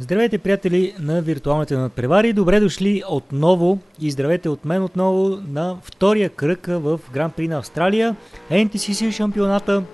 Здравейте, приятели на виртуалните надпревари. Добре дошли отново и здравейте от мен отново на втория кръг в Гран При на Австралия. NTCC шампионата.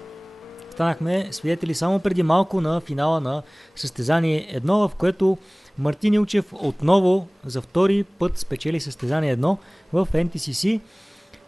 Станахме свидетели само преди малко на финала на състезание 1, в което Мартин Илчев отново за втори път спечели състезание 1 в NTCC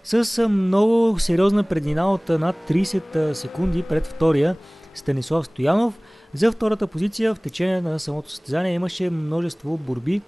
с много сериозна преднина от над 30 секунди пред втория Станислав Стоянов. За втората позиция в течение на самото състезание имаше множество борби,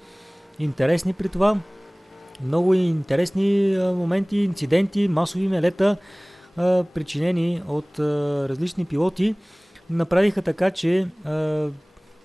интересни при това, много интересни моменти, инциденти, масови мелета, причинени от различни пилоти, направиха така, че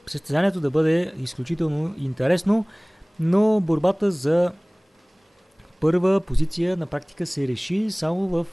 състезанието да бъде изключително интересно, но борбата за първа позиция на практика се реши само в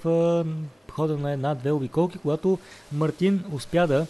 хода на една-две обиколки, когато Мартин успя да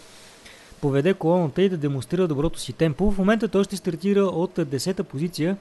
поведе колоната и да демонстрира доброто си темпо. В момента той ще стартира от 10-та позиция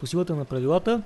по силата на правилата.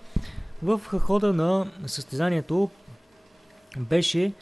В хода на състезанието беше е,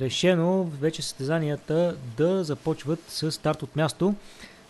решено вече състезанията да започват с старт от място.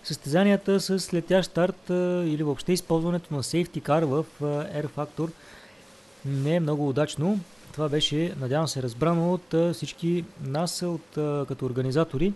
Състезанията с летящ старт е, или въобще използването на Safety Car в е, Air Factor не е много удачно. Това беше, надявам се, разбрано от всички нас, от, като организатори.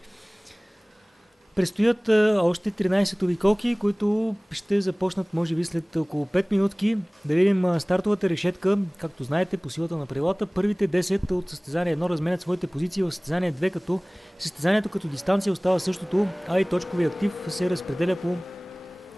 Предстоят още 13 обиколки, които ще започнат може би след около 5 минутки. Да видим стартовата решетка. Както знаете, по силата на правилата, първите 10 от състезание 1 разменят своите позиции в състезание 2, като състезанието като дистанция остава същото, а и точкови актив се разпределя по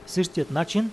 същият начин,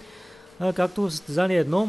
както в състезание 1.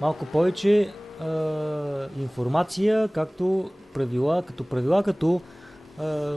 Малко повече информация, както правила, като правила, като а,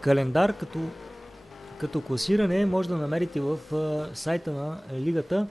календар, като, като класиране може да намерите в а, сайта на лигата.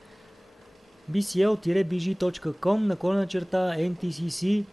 Bcl-bg.com наклона черта NTCC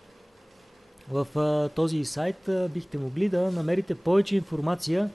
в а, този сайт а, бихте могли да намерите повече информация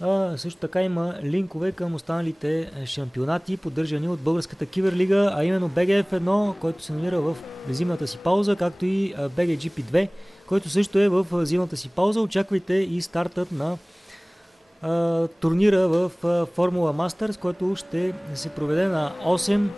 а, също така има линкове към останалите шампионати, поддържани от Българската киберлига, а именно BGF1, който се намира в зимната си пауза, както и BGGP2, който също е в зимната си пауза. Очаквайте и стартът на а, турнира в Формула Мастърс, който ще се проведе на 8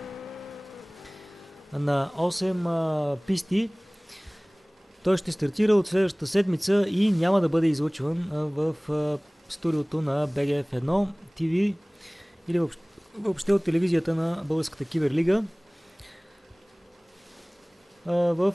на 8 а, писти. Той ще стартира от следващата седмица и няма да бъде излъчван а, в а, студиото на BGF1 TV или въобще, въобще от телевизията на Българската киберлига. В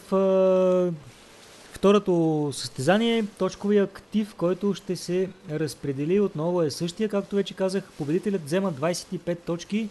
второто състезание, точковия актив, който ще се разпредели отново е същия. Както вече казах, победителят взема 25 точки,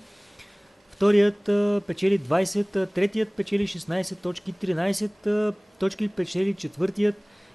вторият печели 20, третият печели 16 точки, 13 точки печели четвъртият,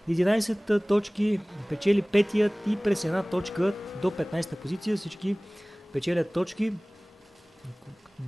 11 точки печели петият и през една точка до 15-та позиция всички печелят точки.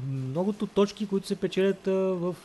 Многото точки, които се печелят в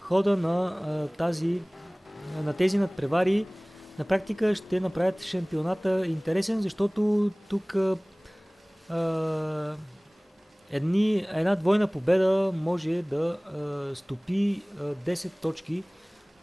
хода на тази на тези надпревари на практика ще направят шампионата интересен, защото тук а, едни, една двойна победа може да а, стопи а, 10 точки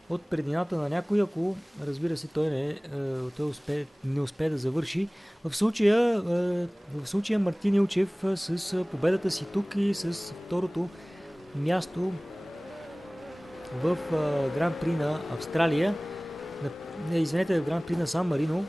от предината на някой, ако разбира се той не, той успе, не успее да завърши. В случая, в случая Мартин Илчев с победата си тук и с второто място в Гран При на Австралия, не, извинете, в Гран При на Сан Марино,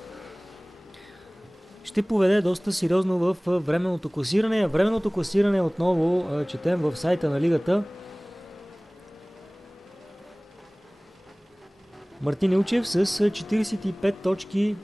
ще поведе доста сериозно в временното класиране. Временното класиране отново четем в сайта на лигата – Мартин Илчев с 45 точки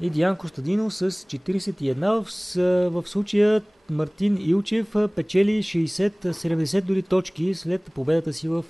и Диан Костадинов с 41. В, случая Мартин Илчев печели 60-70 дори точки след победата си в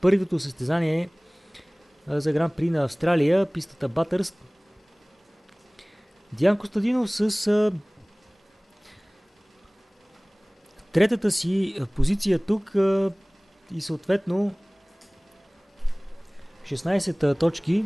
първото състезание за Гран При на Австралия, пистата Батърс. Диан Костадинов с третата си позиция тук и съответно 16 точки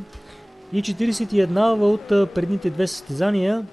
и 41 от предните две състезания.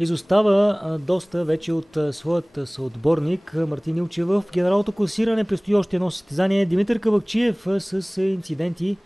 изостава доста вече от своят съотборник Мартин Илчев в генералното класиране. Предстои още едно състезание. Димитър Кавакчиев с инциденти,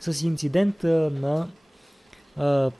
с инцидент на,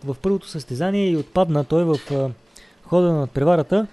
в първото състезание и отпадна той в хода на преварата.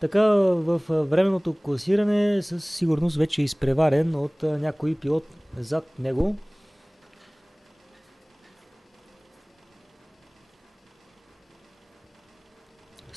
Така в временното класиране със сигурност вече е изпреварен от някой пилот зад него.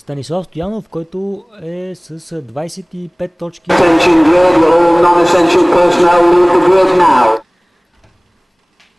Станислав Стоянов, който е с 25 точки.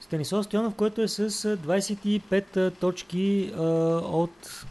Станислав Стоянов, който е с 25 точки а, от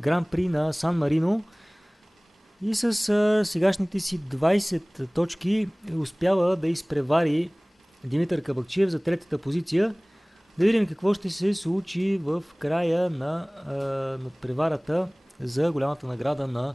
Гран При на Сан Марино и с а, сегашните си 20 точки успява да изпревари Димитър Кабакчиев за третата позиция. Да видим какво ще се случи в края на, а, на преварата за голямата награда на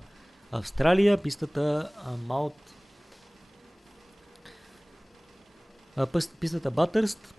Австралия, пистата Маут пистата Батърст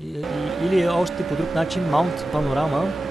или още по друг начин Маунт Панорама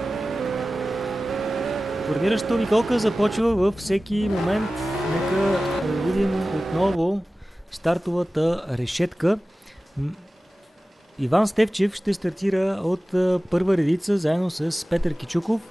Формираща обиколка започва във всеки момент. Нека видим отново стартовата решетка. Иван Стевчев ще стартира от първа редица заедно с Петър Кичуков.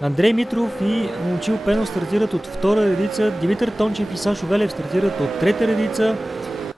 Андрей Митров и Момчил Пено стартират от втора редица. Димитър Тончев и Сашо Велев стартират от трета редица.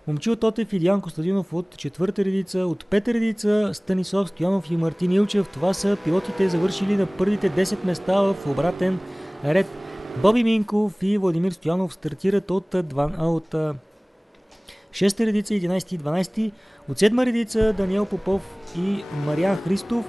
Момчил Тотев и Диан Костадинов от четвърта редица, от пета редица Станислав Стоянов и Мартин Илчев. Това са пилотите завършили на първите 10 места в обратен ред. Боби Минков и Владимир Стоянов стартират от, 2, от 6 редица, 11 и 12. От 7 редица Даниел Попов и Мариан Христов.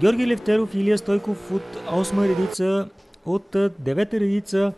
Георги Левтеров и Илия Стойков от 8 редица. От 9 редица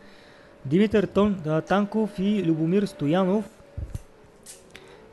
Димитър Тон, Танков и Любомир Стоянов.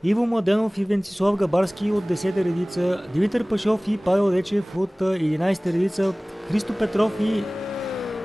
Иво Младенов и Венцислав Габарски от 10 редица, Димитър Пашов и Павел Дечев от 11 редица, Христо Петров и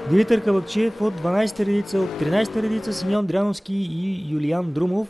Димитър Кабакчиев от 12 редица, от 13 редица Симеон Дряновски и Юлиан Друмов,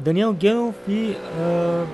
Даниел Генов и а,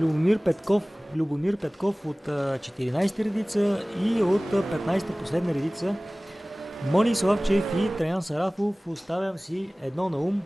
Любомир Петков, Любомир Петков от 14 редица и от 15 последна редица Мони Славчев и Траян Сарафов. Оставям си едно на ум,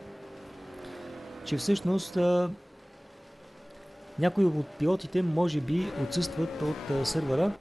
че всъщност някои от пилотите може би отсъстват от сървъра.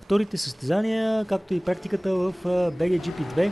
Вторите състезания, както и практиката в BGGP2,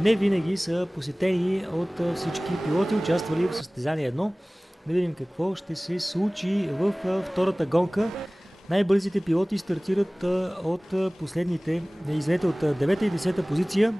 не винаги са посетени от всички пилоти, участвали в състезание 1. Да видим какво ще се случи в втората гонка. Най-бързите пилоти стартират от последните, извинете, от 9 и 10 позиция.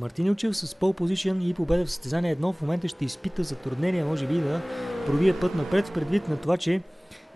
Мартин Илчев с пол позишън и победа в състезание 1 в момента ще изпита затруднения, може би да пробие път напред, предвид на това, че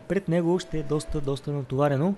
пред него ще е доста, доста натоварено.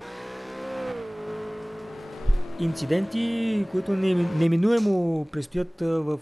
Инциденти, които неминуемо предстоят в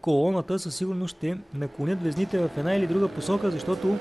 колоната, със сигурност ще наклонят везните в една или друга посока, защото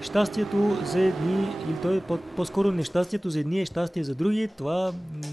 щастието за едни, или той по-скоро нещастието за едни е щастие за други, това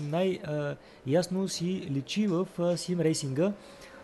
най-ясно си личи в сим рейсинга,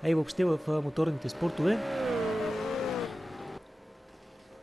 а и въобще в моторните спортове.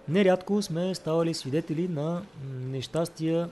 Нерядко сме ставали свидетели на нещастия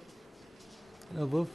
в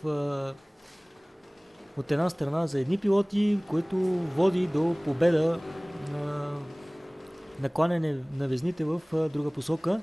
от една страна за едни пилоти, което води до победа на накланяне на везните в друга посока.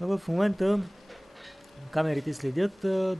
В момента камерите следят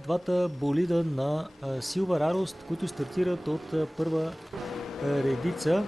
двата болида на Силва Рарост, които стартират от първа редица.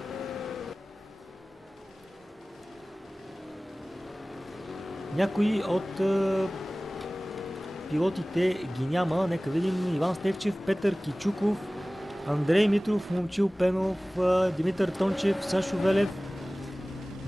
Някои от пилотите ги няма. Нека видим Иван Стевчев, Петър Кичуков, Андрей Митров, Момчил Пенов, Димитър Тончев, Сашо Велев,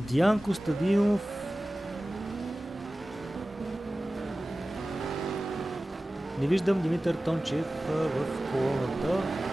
Диан Костадинов, Не виждам Димитър Тончев в колоната.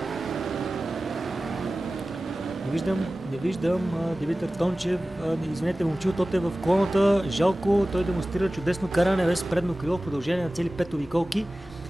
Виждам, не виждам а, Димитър Тончев, а, извинете, момчил Тоте в колоната. Жалко, той демонстрира чудесно каране без предно крило в продължение на цели петови колки.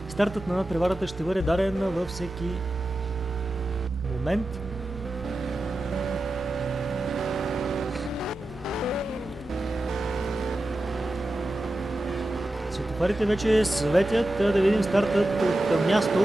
Стартът на надпреварата ще бъде даден във всеки момент. Светофарите вече светят. Да видим стартът от място.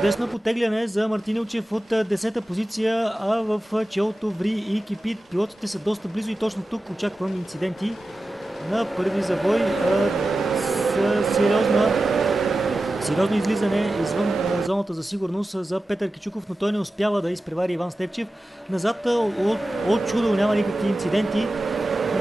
Чудесно потегляне за Мартинилчев от 10-та позиция, а в челото Ври и Кипит. Пилотите са доста близо и точно тук очаквам инциденти на първи завой с сериозна Сериозно излизане извън зоната за сигурност за Петър Кичуков, но той не успява да изпревари Иван Степчев. Назад от, от чудо няма никакви инциденти.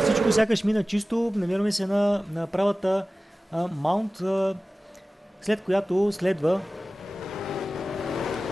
Всичко сякаш мина чисто. Намираме се на, на правата маунт, след която следва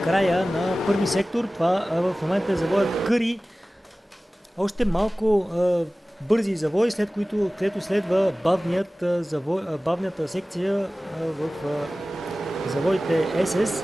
края на първи сектор. Това а, в момента е завоят Къри. Още малко а, бързи завои, след които, което следва бавният, завой, бавната секция в завоите SS.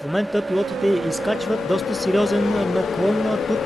В момента пилотите изкачват доста сериозен наклон. Тук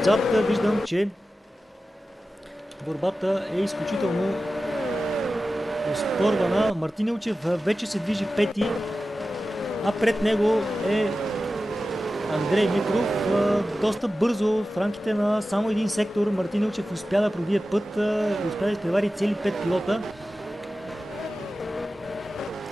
отзад виждам, че борбата е изключително оспорвана. Мартин Илчев вече се движи пети, а пред него е Андрей Митров. Доста бързо в рамките на само един сектор Мартин Илчев успя да пробие път, успя да изпревари цели 5 пилота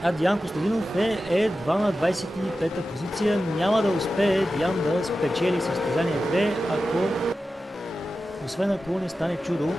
а Диан Костадинов е едва на 25-та позиция. Няма да успее Диан да спечели състезание 2, ако освен ако не стане чудо.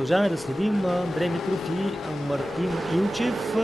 Продължаваме да следим Андрей Митров и Мартин Илчев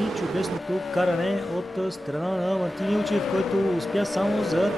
и чудесното каране от страна на Мартин Илчев, който успя само за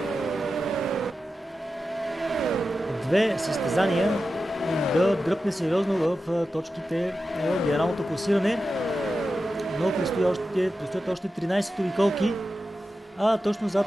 две състезания да дръпне сериозно в точките в генералното класиране. Но предстои още, предстоят още 13 обиколки. А точно зад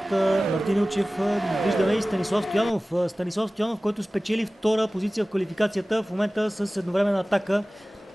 Мартин Илчев виждаме и Станислав Стоянов. Станислав Стоянов, който спечели втора позиция в квалификацията в момента с едновременна атака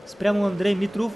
спрямо Андрей Митров.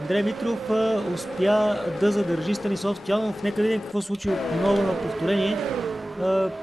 Андрей Митров успя да задържи Станислав Стоянов. Нека видим какво случи отново на повторение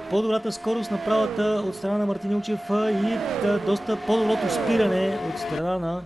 по-добрата скорост на правата от страна на Мартинилчев и доста по-доброто спиране от страна на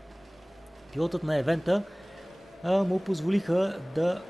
пилотът на евента му позволиха да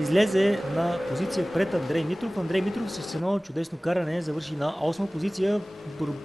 излезе на позиция пред Андрей Митров. Андрей Митров с едно чудесно каране завърши на 8 позиция.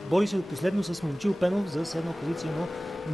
Бори се последно с Момчил Пенов за 7 позиция, но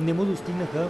не му достигнаха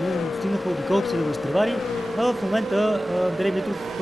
не достигнаха обиколките да го изтревари. А в момента Андрей Митров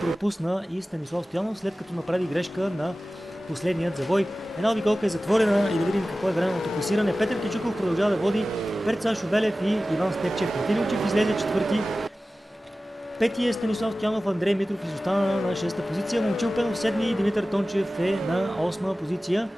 пропусна и Станислав Стоянов, след като направи грешка на последният завой. Една обиколка е затворена и да видим какво е временното класиране. Петър Кичуков продължава да води пред Сашо Велев и Иван Степчев. Матиличев излезе четвърти. Пети е Станислав Стоянов, Андрей Митров изостана на 6-та позиция. Момчил Пенов седми и Димитър Тончев е на 8-та позиция.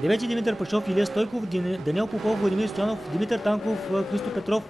Девети Димитър Пашов, Илия Стойков, Даниел Попов, Владимир Стоянов, Димитър Танков, Христо Петров.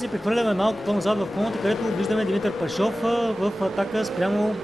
Се прехвърляме малко по-назад в колоната, където виждаме Димитър Пашов в атака спрямо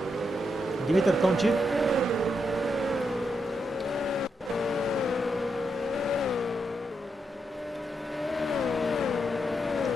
Димитър Тончев.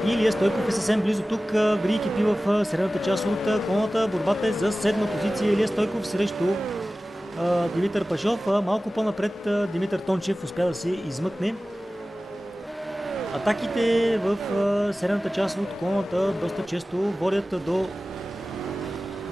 Илия Стойков е съвсем близо тук. Ври екипи в средната част от колоната. Борбата е за седма позиция. Илия Стойков срещу Димитър Пашов. Малко по-напред Димитър Тончев успя да се измъкне. Атаките в средната част от колоната доста често водят до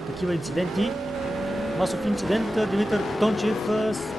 такива инциденти. Масов инцидент. Димитър Тончев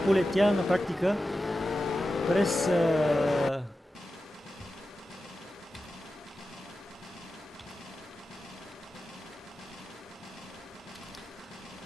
полетя на практика през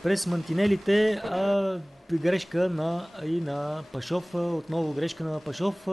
през мантинелите, а грешка на, и на Пашов, отново грешка на Пашов.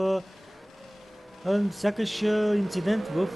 Сякаш инцидент в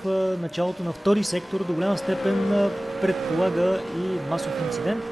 началото на втори сектор до голяма степен предполага и масов инцидент.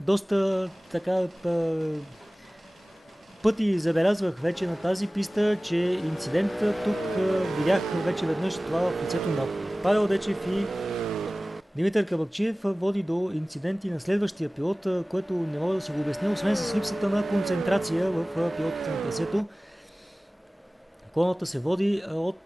Доста така пъти забелязвах вече на тази писта, че инцидент тук видях вече веднъж това в лицето на Павел Дечев и Димитър Кабакчиев води до инциденти на следващия пилот, което не мога да си го обясня, освен с липсата на концентрация в пилотите на трасето. Колоната се води от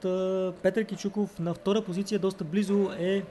Петър Кичуков на втора позиция, доста близо е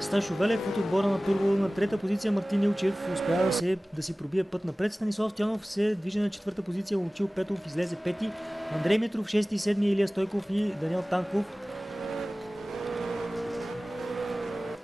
Сташо Велев от отбора на Турбо на трета позиция Мартин Илчев успява се, да си пробие път напред. Станислав Стоянов се движи на четвърта позиция, Лучил Петов излезе пети, Андрей Митров 6 и 7 Илия Стойков и Даниел Танков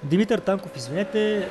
Димитър Танков, извинете,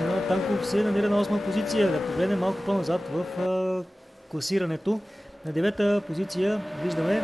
на Танков, се намира на 8 позиция. Да погледнем малко по-назад в класирането. На девета позиция виждаме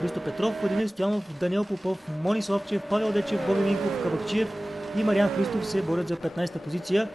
Христо Петров, Владимир Стоянов, Даниел Попов, Мони Славчев, Павел Дечев, Боби Минков, Кабакчиев и Мариан Христов се борят за 15-та позиция.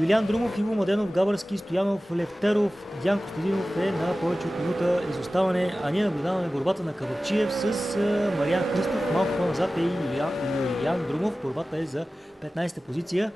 Юлиан Друмов, Иво Маденов, Габърски, Стоянов, Левтеров, Дян Костадинов е на повече от минута изоставане, а ние наблюдаваме борбата на Кабакчиев с Мариан Христов. Малко по-назад е и Юлиан, Юлиан Друмов. Борбата е за 15-та позиция.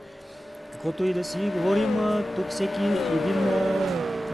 Каквото и да си говорим, тук всеки един,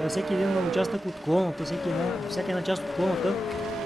всеки един участък от колоната, всеки една, всяка една част от колоната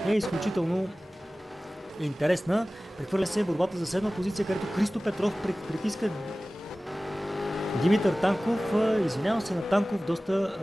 е изключително интересна. Прехвърля се борбата за седма позиция, където Христо Петров притиска Димитър Танков. Извинявам се на Танков, доста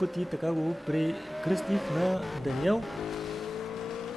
пъти така го прекръстих на Даниел.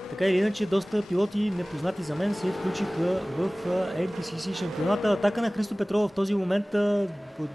Така или иначе, доста пилоти, непознати за мен, се включиха в NTCC шампионата. Атака на Христо Петров в този момент,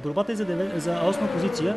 борбата е за, 9, за 8 позиция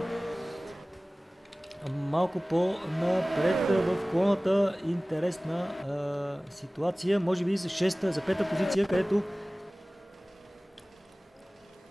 малко по-напред в колоната. Интересна а, ситуация. Може би за 6 за 5 позиция, където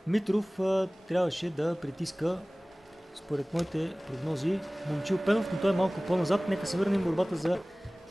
Митров а, трябваше да притиска според моите прогнози Момчил Пенов, но той е малко по-назад. Нека се върнем борбата за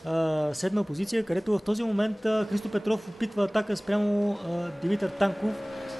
а, седма позиция, където в този момент а, Христо Петров опитва атака спрямо а, Димитър Танков.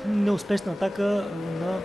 Неуспешна атака на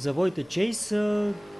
завоите Чейс.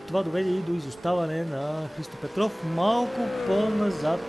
Това доведе и до изоставане на Христо Петров. Малко по-назад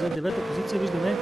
за девета позиция виждаме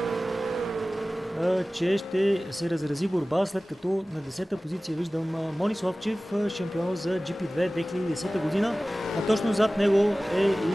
че ще се разрази борба, след като на 10-та позиция виждам Мони Славчев, шампион за GP2 2010 година, а точно зад него е и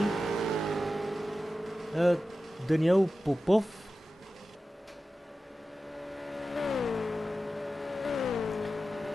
Даниел Попов,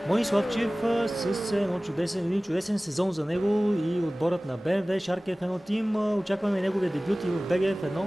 Мони Славчев с едно чудесен, един чудесен сезон за него и отборът на BMW, Shark F1 Team. Очакваме неговия дебют и в BGF1.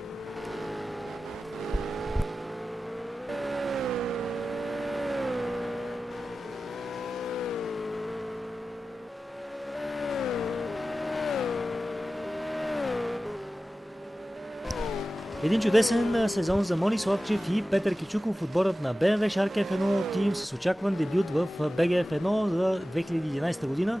Един чудесен сезон за Мони Славчев и Петър Кичуков, отборът на BMW Shark F1 Team с очакван дебют в BGF1 за 2011 година.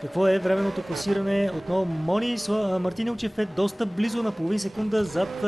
Какво е временното класиране? Отново Мони Мартин Илчев е доста близо на половин секунда зад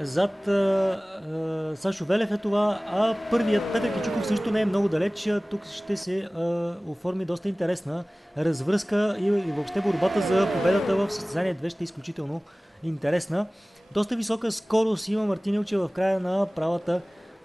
зад а, а, Сашо Велев е това, а първият Петър Кичуков също не е много далеч. Тук ще се а, оформи доста интересна развръзка и, и въобще борбата за победата в състезание 2 ще е изключително интересна. Доста висока скорост има Мартин Илчев в края на правата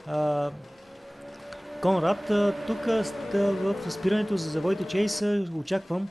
а, Конрад. Тук в спирането за завоите Чейс очаквам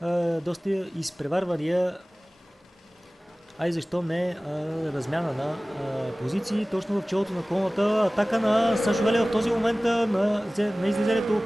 а, доста изпреварвания а и защо не а, размяна на а, позиции точно в челото на колоната. Атака на Сашо Веле в този момент на, на излизането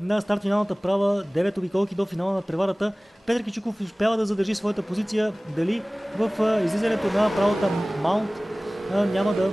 на старт финалната права, 9 обиколки до финала на преварата. Петър Кичуков успява да задържи своята позиция. Дали в а, излизането на правата маунт а, няма да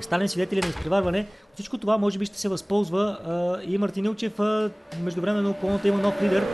станем свидетели на изпреварване. Всичко това може би ще се възползва а, и Мартин Илчев. А, междувременно колоната има нов лидер.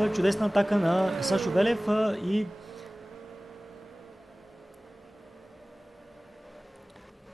А, чудесна атака на Сашо Велев а, и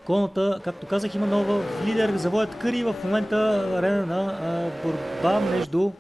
Колоната, както казах, има нова лидер. Завоят Къри в момента арена на борба между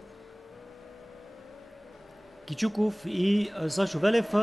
Кичуков и Сашо Велев.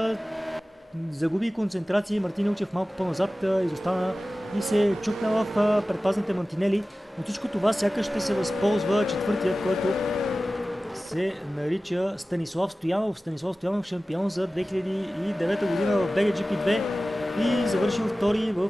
Загуби концентрация Мартин Илчев малко по-назад изостана и се чукна в предпазните мантинели. От всичко това сякаш ще се възползва четвъртият, който се нарича Станислав Стоянов. Станислав Стоянов шампион за 2009 година в BGP 2 и завършил втори в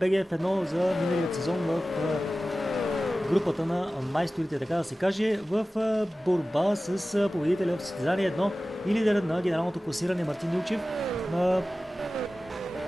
BGF1 за миналият сезон в групата на майсторите, така да се каже, в борба с победителя в състезание 1 и лидерът на генералното класиране Мартин Илчев.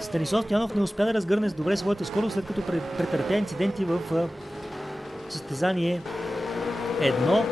Станислав Стоянов не успя да разгърне с добре своята скорост, след като претърпя инциденти в състезание едно.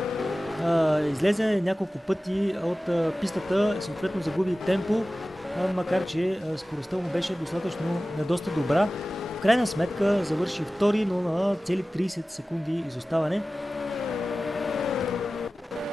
Излезе няколко пъти от пистата, съответно загуби темпо, макар че скоростта му беше достатъчно, доста добра. В крайна сметка завърши втори, но на цели 30 секунди изоставане.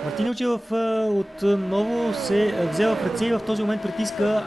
Мартин Илчев отново се взела в ръце и в този момент притиска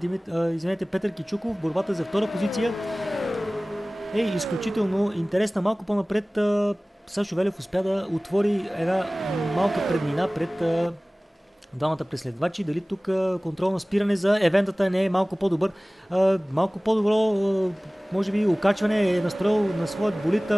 Димит, извинете, Петър Кичуков. Борбата за втора позиция е изключително интересна. Малко по-напред Сашо Велев успя да отвори една малка преднина пред двамата преследвачи. Дали тук контрол на спиране за евентата не е малко по-добър. Малко по-добро, може би, окачване е настроил на своят болит.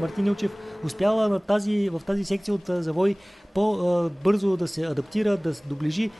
Мартин Илчев успява на тази, в тази секция от завой по-бързо да се адаптира, да се доближи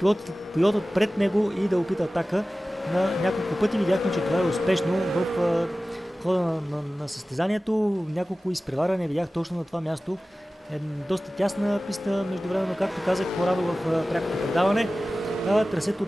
пилотът, пилотът пред него и да опита атака. На няколко пъти видяхме, че това е успешно в хода на, на, на състезанието. Няколко изпреварвания видях точно на това място. Е доста тясна писта, междувременно, както казах по-рано в прякото предаване. Трасето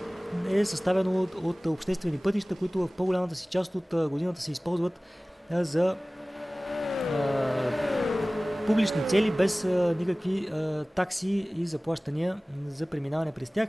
е съставено от, от обществени пътища, които в по-голямата си част от годината се използват за публични цели, без никакви такси и заплащания за преминаване през тях.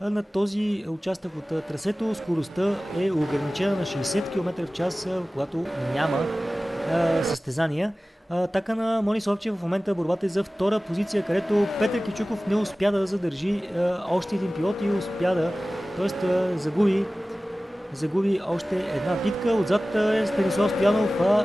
На този участък от трасето скоростта е ограничена на 60 км в час, когато няма състезания. Така на Мони Совчев в момента борбата е за втора позиция, където Петър Кичуков не успя да задържи още един пилот и успя да, т.е. загуби загуби още една битка. Отзад е Станислав Стоянов, а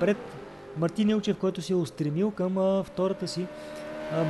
пред Мартин Илчев, който се е устремил към втората си,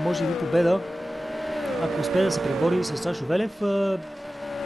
може би, победа, ако успее да се пребори с Сашо Велев.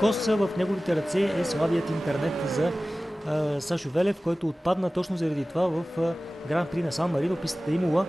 Коса в неговите ръце е слабият интернет за Сашо Велев, който отпадна точно заради това в Гран При на Сан Марино, пистата Имула,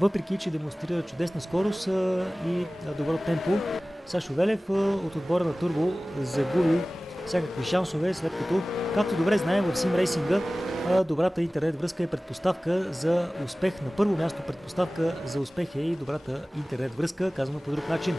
въпреки че демонстрира чудесна скорост а, и добро темпо. Сашо Велев от отбора на Турбо загуби всякакви шансове, след като, както добре знаем в сим рейсинга, добрата интернет връзка е предпоставка за успех. На първо място предпоставка за успех е и добрата интернет връзка, казано по друг начин.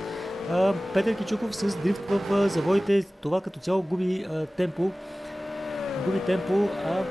Петър Кичуков с дрифт в завоите, това като цяло губи темпо. Губи темпо, а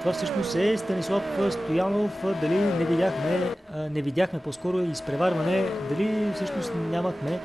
това всъщност е Станислав Стоянов. Дали не видяхме, не видяхме по-скоро изпреварване, дали всъщност нямахме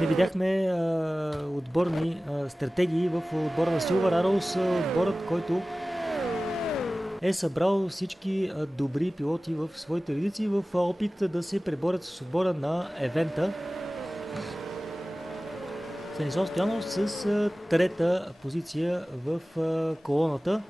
не видяхме отборни стратегии в отбора на Silver Arrows, отборът, който е събрал всички добри пилоти в своите редици в опит да се преборят с отбора на евента. Станислав Стоянов с трета позиция в колоната.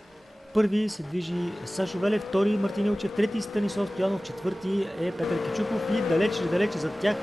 Първи се движи Сашо Велев, втори Мартин Илчев, трети Станислав Стоянов, четвърти е Петър Кичуков и далече, далече зад тях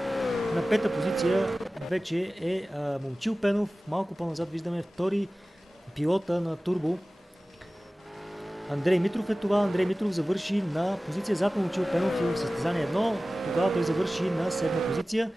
на пета позиция вече е а, Момчил Пенов. Малко по-назад виждаме втори пилота на Турбо. Андрей Митров е това. Андрей Митров завърши на позиция зад Момчил Пенов и в състезание 1. Тогава той завърши на седма позиция.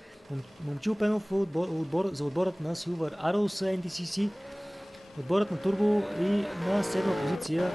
Момчил Пенов отбор, отбор, за отборът на Silver Arrows NTCC. Отборът на Турбо и на седма позиция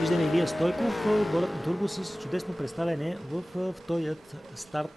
виждаме Илия Стойков. Отборът на Турбо с чудесно представяне в вторият старт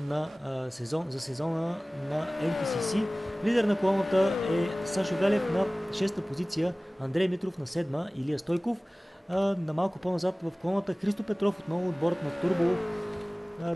на, а, сезон, за сезона на NPCC. Лидер на колоната е Сашо Галев на 6-та позиция, Андрей Митров на 7-ма, Илия Стойков. А, на малко по-назад в колоната Христо Петров, отново отборът на Турбо. А,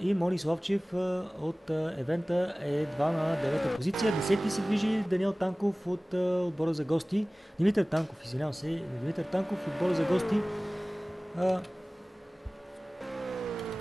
и Мони Славчев от евента е едва на 9-та позиция. Десети се движи Даниел Танков от отбора за гости. Димитър Танков, извинявам се, Димитър Танков от отбора за гости. На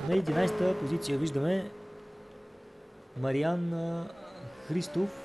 11-та позиция виждаме Мариан Христов.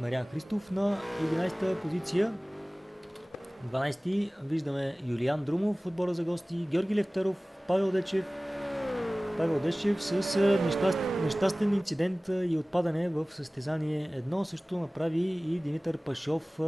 Мариан Христов на 11-та позиция. 12-ти виждаме Юлиан Друмов, отбора за гости, Георги Левтеров, Павел Дечев, Павел Дечев с нещастен, инцидент и отпадане в състезание 1. Също направи и Димитър Пашов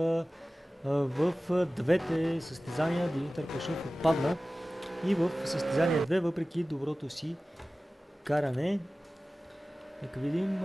в двете състезания Димитър Пашов отпадна и в състезание 2, въпреки доброто си каране. Нека видим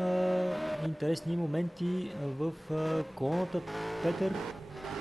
интересни моменти в колоната Петър.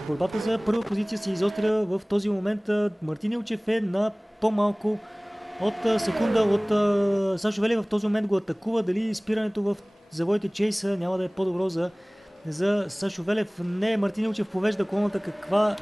Борбата за първа позиция се изостря в този момент. Мартин Илчев е на по-малко от секунда от Сашо Вели в този момент го атакува. Дали спирането в завоите Чейса няма да е по-добро за, за Сашо Велев. Не, Мартин Илчев повежда колоната. Каква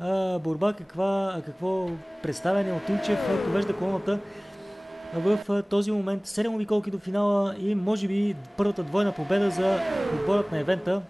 а, борба, каква, какво представяне от Илчев повежда колоната в а, този момент. 7 обиколки до финала и може би първата двойна победа за отборът на евента.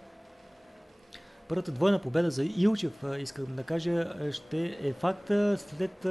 Първата двойна победа за Илчев, искам да кажа, ще е факта след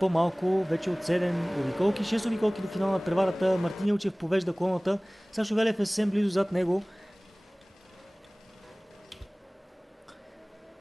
по-малко, вече от 7 обиколки. 6 обиколки до финала на преварата. Мартин Илчев повежда колоната. Сашо Велев е съвсем близо зад него.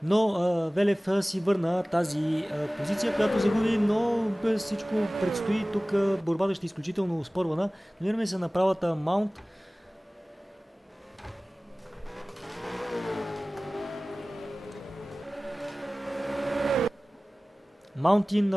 Но а, Велев а, си върна тази а, позиция, която загуби, но без всичко предстои тук борбата ще е изключително спорвана. Намираме се на правата Маунт. Маунтин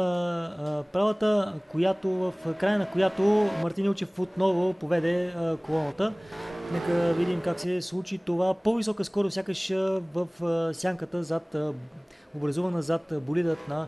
правата, която в края на която Мартин Илчев отново поведе колоната. Нека видим как се случи това. По-висока скорост сякаш в сянката зад, образувана зад болидът на,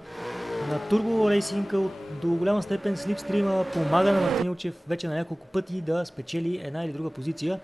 на Turbo Racing. До голяма степен слипстрима помага на Мартин Илчев вече на няколко пъти да спечели една или друга позиция.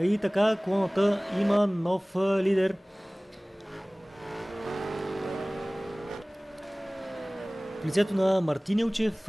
И така колоната има нов лидер. В лицето на Мартинилчев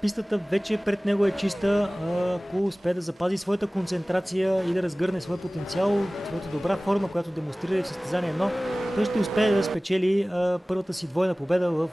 пистата вече пред него е чиста. Ако успее да запази своята концентрация и да разгърне своя потенциал, своята добра форма, която демонстрира в състезание 1, той ще успее да спечели първата си двойна победа в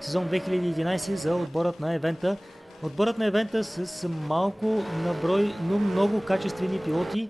сезон 2011 за отборът на евента. Отборът на евента с малко наброй, но много качествени пилоти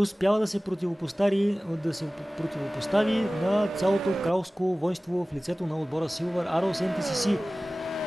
успява да се противопостави, да се противопостави на цялото кралско воинство в лицето на отбора Silver Arrows NTCC,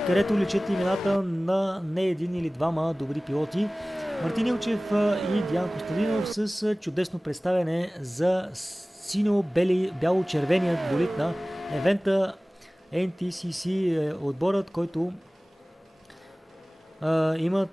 където личат имената на не един или двама добри пилоти. Мартин Илчев и Диан Костадинов с чудесно представяне за синьо-бяло-червеният болит на евента NTCC, е отборът, който а, има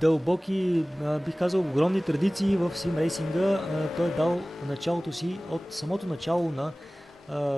дълбоки, бих казал, огромни традиции в симрейсинга. Той е дал началото си от самото начало на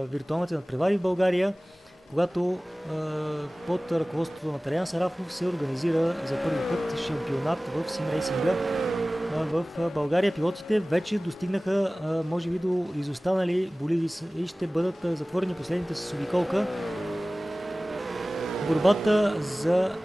виртуалните надпревари в България, когато под ръководството на Тарян Сарафов се организира за първи път шампионат в симрейсинга в България. Пилотите вече достигнаха, може би, до изостанали болиди и ще бъдат затворени последните с обиколка. Борбата за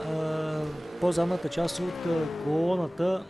по-задната част от колоната.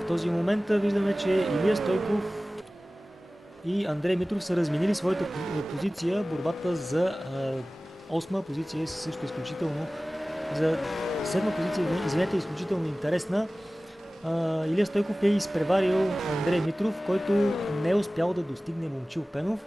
В този момент виждаме, че Илия Стойков и Андрей Митров са разменили своята позиция. Борбата за осма позиция е също изключително за седма позиция, извинете, изключително интересна. Илия Стойков е изпреварил Андрей Митров, който не е успял да достигне Момчил Пенов.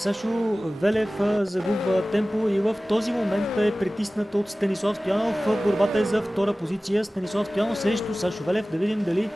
Сашо Велев загубва темпо и в този момент е притиснат от Станислав Стоянов. Борбата е за втора позиция. Станислав Стоянов срещу Сашо Велев. Да видим дали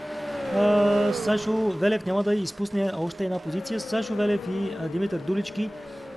а, Сашо Велев няма да изпусне още една позиция. Сашо Велев и а, Димитър Дулички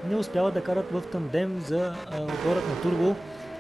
не успяват да карат в тандем за отборът на Турбо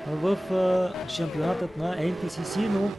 в а, шампионатът на NTCC, но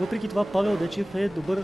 въпреки това Павел Дечев е добър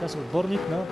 така, отборник на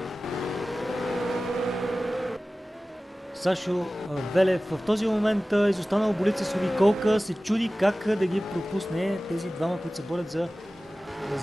Сашо Велев в този момент изостанал болица с обиколка, се чуди как да ги пропусне тези двама, които се борят за,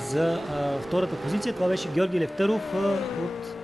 за а, втората позиция. Това беше Георги Левтеров а, от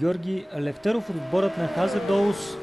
Георги Левтеров от отборът на Хазардоус.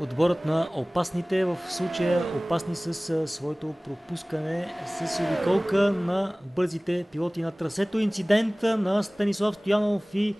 Отборът на опасните, в случая опасни с своето пропускане с обиколка на бързите пилоти на трасето. Инцидент на Станислав Стоянов и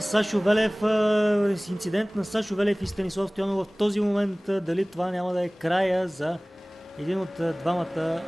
Сашо Велев. Инцидент на Сашо Велев и Станислав Стоянов в този момент. Дали това няма да е края за един от двамата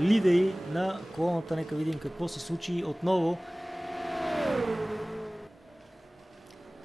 лидери на колоната. Нека видим какво се случи отново.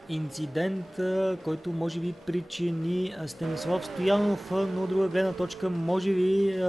Инцидент, който може би причини Станислав Стоянов, но от друга гледна точка може би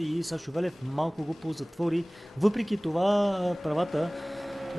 и Сашо Велев малко го позатвори. Въпреки това правата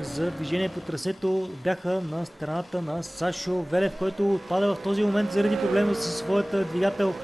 за движение по трасето бяха на страната на Сашо Велев, който отпада в този момент заради проблема със своята двигател.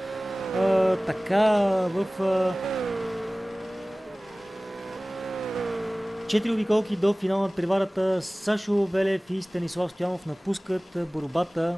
Така, в 4 обиколки до финал на преварата Сашо Велев и Станислав Стоянов напускат борбата.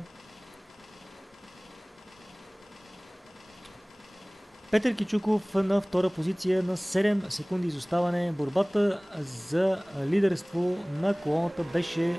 Петър Кичуков на втора позиция на 7 секунди изоставане. Борбата за лидерство на колоната беше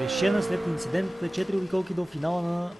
решена след инцидент 4 обиколки до финала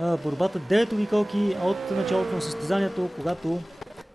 на борбата. 9 обиколки от началото на състезанието, когато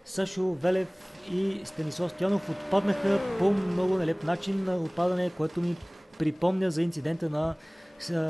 Сашо Велев и Станислав Стоянов отпаднаха по много нелеп начин на отпадане, което ми припомня за инцидента на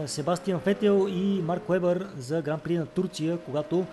Себастиан Фетел и Марк Уебър за Гран При на Турция, когато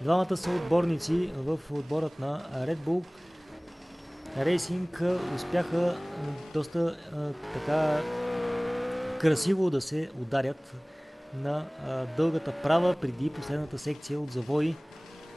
двамата са отборници в отборът на Red Bull Racing успяха доста така красиво да се ударят на дългата права преди последната секция от завои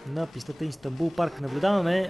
на пистата Истанбул парк. Наблюдаваме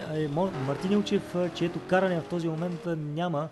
Мартин Илчев, чието каране в този момент няма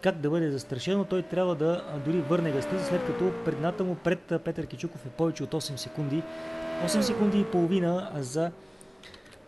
как да бъде застрашено. Той трябва да дори върне гъста, след като предната му пред Петър Кичуков е повече от 8 секунди. 8 секунди и половина за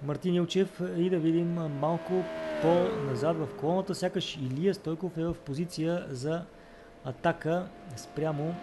Мартин Илчев и да видим малко по-назад в колоната. Сякаш Илия Стойков е в позиция за атака спрямо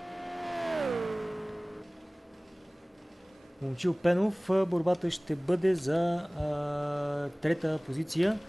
Момчил Пенов. Борбата ще бъде за а, трета позиция.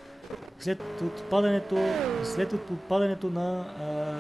След отпадането, след отпадането на а,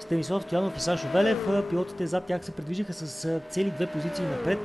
Станислав Стоянов и Сашо Велев, пилотите зад тях се предвижиха с цели две позиции напред.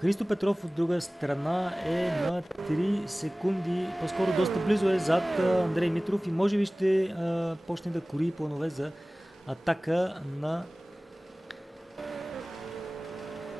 Христо Петров от друга страна е на 3 секунди, по-скоро доста близо е зад Андрей Митров и може би ще а, почне да кори планове за атака на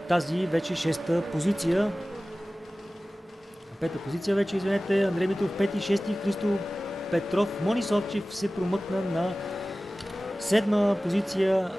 тази вече шеста позиция. Пета позиция вече, извинете, Андрей Митров, пети, шести, Христо Петров, Мони Совчев се промъкна на седма позиция,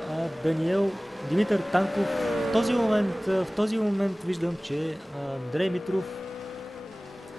Даниел Димитър Танков. В този момент, в този момент виждам, че Андрей Митров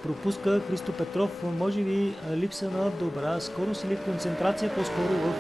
пропуска Христо Петров, може би липса на добра скорост или концентрация по-скоро в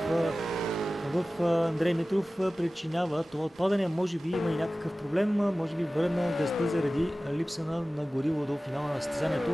в Андрей Митров причинява това отпадане. Може би има и някакъв проблем, може би върна гъста заради липса на, на гориво до финала на състезанието.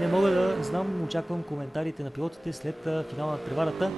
Не мога да знам, очаквам коментарите на пилотите след финала на преварата.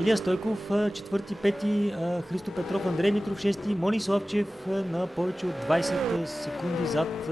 Илия Стойков, четвърти, пети, Христо Петров, Андрей Митров, шести, Мони Славчев на повече от 20 секунди зад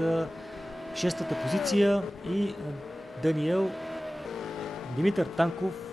шестата позиция и Даниел Димитър Танков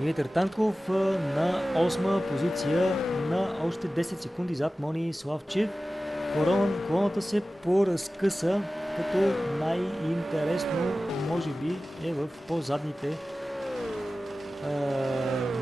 Димитър Танков на 8 позиция на още 10 секунди зад Мони Славчев. колоната се поразкъса, като най-интересно може би е в по-задните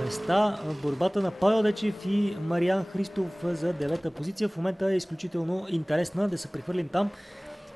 места. Борбата на Павел Дечев и Мариан Христов за девета позиция в момента е изключително интересна да се прехвърлим там.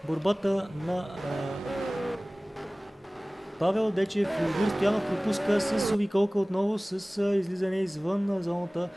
Борбата на Павел Дечев, Любир Стоянов пропуска с обиколка отново с излизане извън зоната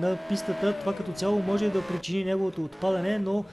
на пистата. Това като цяло може да причини неговото отпадане, но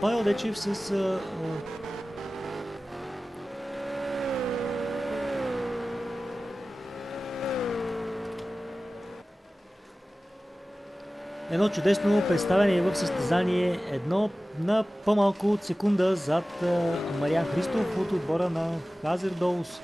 Павел Дечев с Едно чудесно представяне в състезание, едно на по-малко от секунда зад Мариан Христов от отбора на Хазердоус.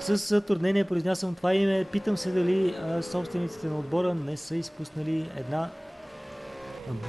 С турнение произнасям това име. Питам се дали собствениците на отбора не са изпуснали една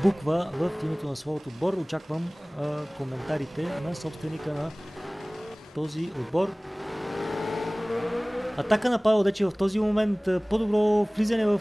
буква в името на своят отбор. Очаквам коментарите на собственика на този отбор. Атака на Павел Дече в този момент. По-добро влизане в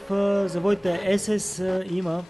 завоите СС има.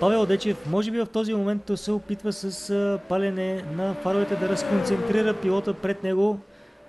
Павел Дечев може би в този момент се опитва с палене на фаровете да разконцентрира пилота пред него,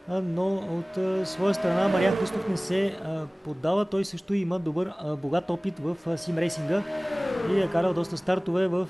но от своя страна Мариан Христов не се поддава. Той също има добър, богат опит в симрейсинга и е карал доста стартове в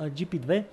GP2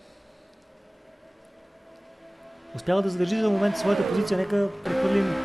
успява да задържи за момент своята позиция. Нека прехвърлим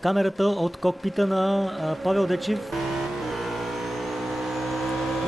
камерата от кокпита на Павел Дечев.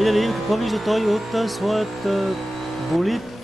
И да видим какво вижда той от своят болит.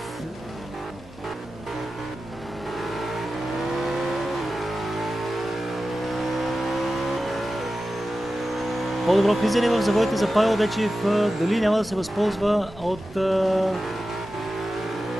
По-добро влизане в завоите за Павел Дечев. Дали няма да се възползва от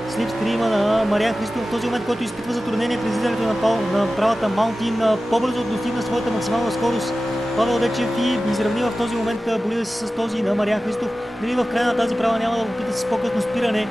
слипстрима на Мариан Христов в този момент, който изпитва затруднение при излизането на, на правата Маунтин. По-бързо достигна своята максимална скорост Павел Дечев и изравни в този момент болида си с този на Мариан Христов. Дали в края на тази права няма да опита с по-късно спиране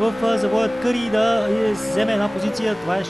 в завоят Къри да вземе една позиция. Това е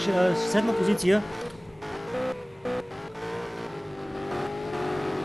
седма позиция.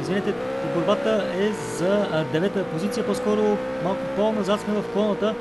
Извинете, борбата е за девета позиция, по-скоро малко по-назад сме в колоната.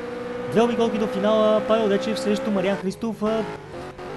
Две обиколки до финала Павел Дечев срещу Мариан Христов.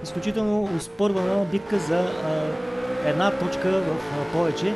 Изключително успорвана битка за една точка в повече.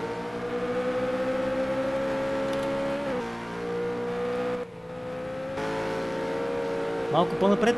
Малко по-напред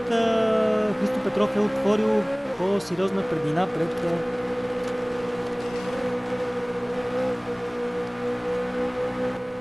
Христо Петров е отворил по-сериозна предина пред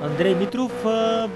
Андрей Митров.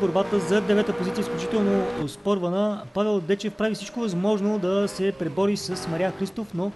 Борбата за девета позиция е изключително спорвана. Павел Дечев прави всичко възможно да се пребори с Мария Христов, но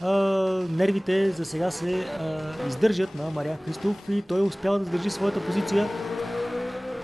а, нервите за сега се а, издържат на Мария Христов и той успява да задържи своята позиция.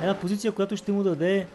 Една позиция, която ще му даде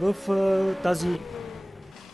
в а, тази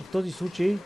в този случай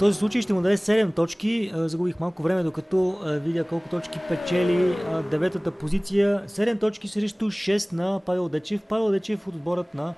този случай ще му даде 7 точки. Загубих малко време, докато видя колко точки печели деветата позиция. 7 точки срещу 6 на Павел Дечев. Павел Дечев от отборът на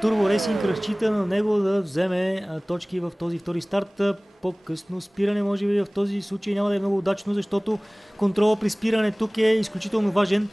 Турбо Рейсинг разчита на него да вземе точки в този втори старт. По-късно спиране може би в този случай няма да е много удачно, защото контрола при спиране тук е изключително важен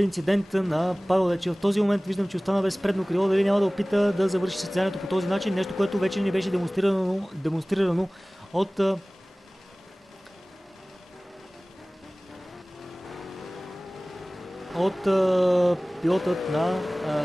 инцидент на Павел Лечев. В този момент виждам, че остана без предно крило, дали няма да опита да завърши състезанието по този начин, нещо, което вече ни беше демонстрирано, демонстрирано от от а, пилотът на а,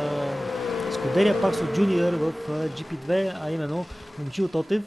Скудерия Паксо Джуниор в а, GP2, а именно Момчил Тотев.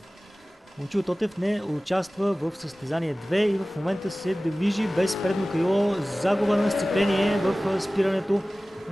Момчил Тотев не участва в състезание 2 и в момента се движи без предно крило, загуба на сцепление в спирането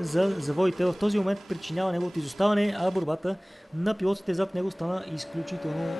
за завоите. В този момент причинява неговото изоставане, а борбата на пилотите зад него стана изключително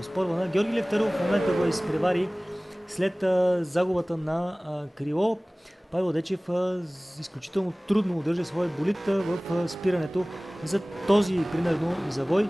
изпорвана. Георги Левтеров в момента го изпревари след загубата на крило. Павел Дечев изключително трудно удържа своя болит в спирането за този, примерно, завой.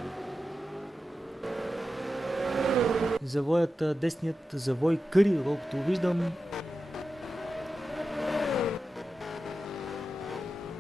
Завоят, десният завой къри, доколкото виждам.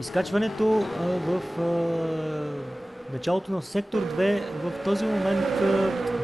Изкачването в началото на сектор 2 в този момент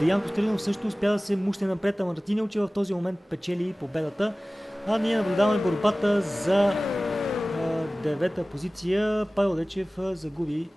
Деян Костелинов също успя да се мушне напред, а Мартинелче в този момент печели победата. А ние наблюдаваме борбата за девета позиция. Павел Лечев загуби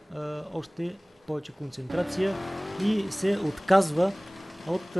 още повече концентрация и се отказва от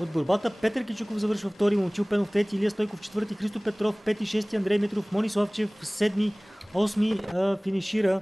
от борбата. Петър Кичуков завършва втори, Момчил Пенов трети, Илия Стойков четвърти, Христо Петров пети, шести, Андрей Митров, Мони Славчев седми, осми а, финишира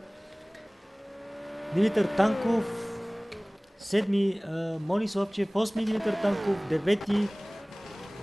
Димитър Танков, седми а, Мони Славчев, осми Димитър Танков, девети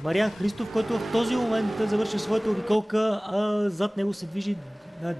Мариан Христов, който в този момент завършва своята обиколка, а зад него се движи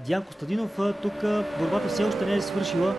Диан Костадинов. Тук борбата все още не е свършила.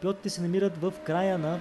Пилотите се намират в края на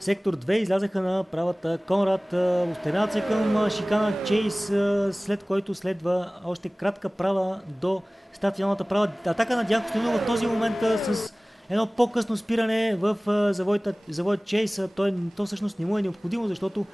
Сектор 2 излязаха на правата Конрад. Устремяват се към Шикана Чейс, след който следва още кратка права до статионалната права. Атака на Диан Костадинов в този момент с едно по-късно спиране в завоят, завоят Чейс. Той, то всъщност не му е необходимо, защото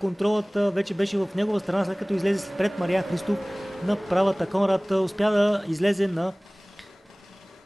контролът вече беше в негова страна, след като излезе пред Мария Христов на правата. Конрад успя да излезе на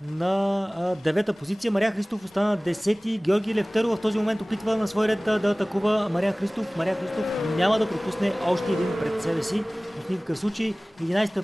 на девета позиция. Мария Христов остана десети. Георги Левтеров в този момент опитва на свой ред да, атакува Мария Христов. Мария Христов няма да пропусне още един пред себе си. В никакъв случай 11-та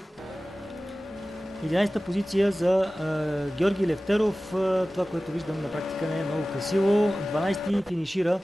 11 позиция за а, Георги Левтеров. Това, което виждам на практика не е много красиво. 12-ти финишира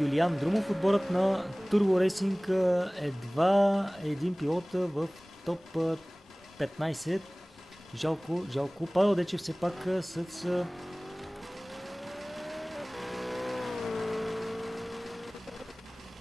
Юлиан Друмов. Отборът на Turbo Racing едва един пилот в топ 15. Жалко, жалко. Павел Дечев все пак с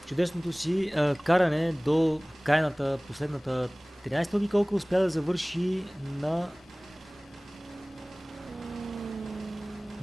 чудесното си каране до крайната, последната 13-та обиколка успя да завърши на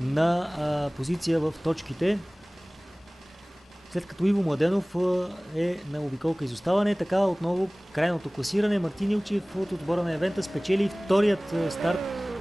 на а, позиция в точките. След като Иво Младенов е на обиколка изоставане, така отново крайното класиране. Мартин Илчев от отбора на евента спечели вторият старт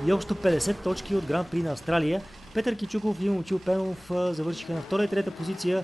и общо 50 точки от Гран При на Австралия. Петър Кичуков и Момчил Пенов завършиха на втора и трета позиция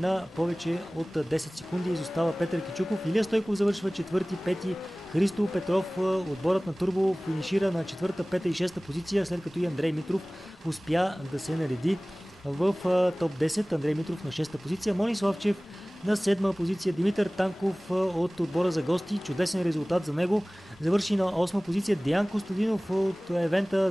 на повече от 10 секунди. Изостава Петър Кичуков. Илия Стойков завършва четвърти, пети. Христо Петров, отборът на Турбо, финишира на четвърта, пета и шеста позиция, след като и Андрей Митров успя да се нареди в топ 10. Андрей Митров на 6-та позиция. Мони Славчев на 7 позиция. Димитър Танков от отбора за гости. Чудесен резултат за него. Завърши на 8 позиция. Диан Костадинов от евента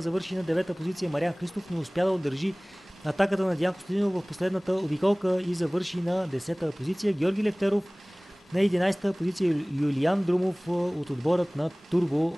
завърши на 9 позиция. Мариан Христов не успя да удържи атаката на Диан Костадинов в последната обиколка и завърши на 10-та позиция. Георги Левтеров на 11-та позиция. Юлиан Друмов от отборът на Турбо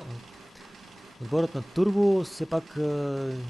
Отборът на Турбо, все пак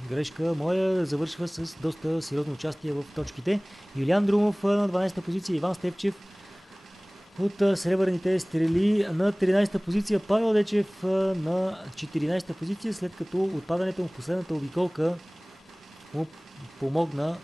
грешка моя, завършва с доста сериозно участие в точките. Юлиан Друмов на 12-та позиция, Иван Степчев от Сребърните стрели на 13-та позиция, Павел Дечев на 14-та позиция, след като отпадането му в последната обиколка му помогна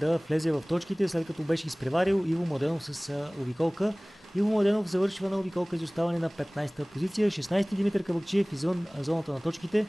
да влезе в точките, след като беше изпреварил Иво Моденов с обиколка. Иво Младенов завършва на обиколка изоставане на 15-та позиция. 16-ти Димитър Кавакчиев извън зоната на точките.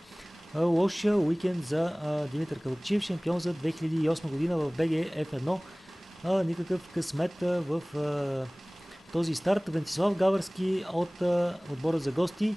Лош уикенд за Димитър Кавакчиев, шампион за 2008 година в БГ F1. Никакъв късмет в този старт. Вентислав Гавърски от отбора за гости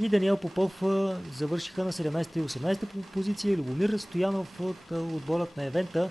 и Даниел Попов завършиха на 17 и 18 позиция. Любомир Стоянов от отборът на евента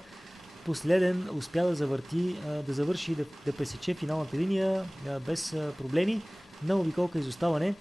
последен успя да завърти, да завърши, да, да пресече финалната линия без проблеми на обиколка изоставане.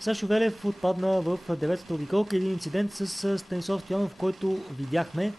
Сашо Велев отпадна в деветата обиколка. Един инцидент с Станислав Стоянов, който видяхме.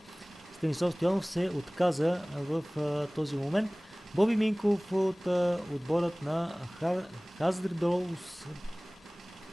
Станислав Стоянов се отказа в този момент. Боби Минков от отборът на Хаздрдолс.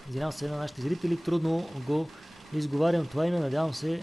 Извинявам се на нашите зрители, трудно го изговарям това име. Надявам се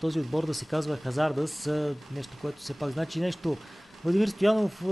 този отбор да се казва Хазардас, нещо, което все пак значи нещо. Владимир Стоянов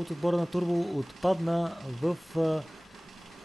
от отбора на Турбо отпадна в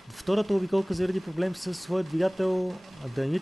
втората обиколка заради проблем с своя двигател.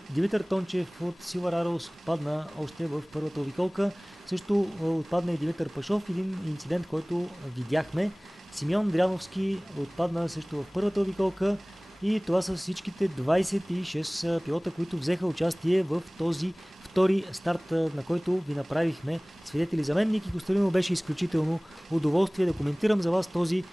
Димитър Тончев от Силвар Арос отпадна още в първата обиколка. Също отпадна и Димитър Пашов, един инцидент, който видяхме. Симеон Дряновски отпадна също в първата обиколка. И това са всичките 26 пилота, които взеха участие в този втори старт, на който ви направихме свидетели. За мен Ники Костелино беше изключително удоволствие да коментирам за вас този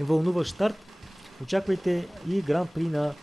вълнуващ старт. Очаквайте и гран при на,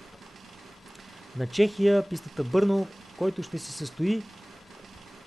на Чехия, пистата Бърно, който ще се състои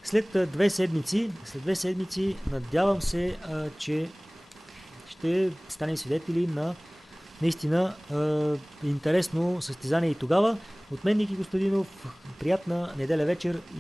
след две седмици. След две седмици надявам се, че ще станем свидетели на наистина интересно състезание и тогава. От мен Ники Костадинов, приятна неделя вечер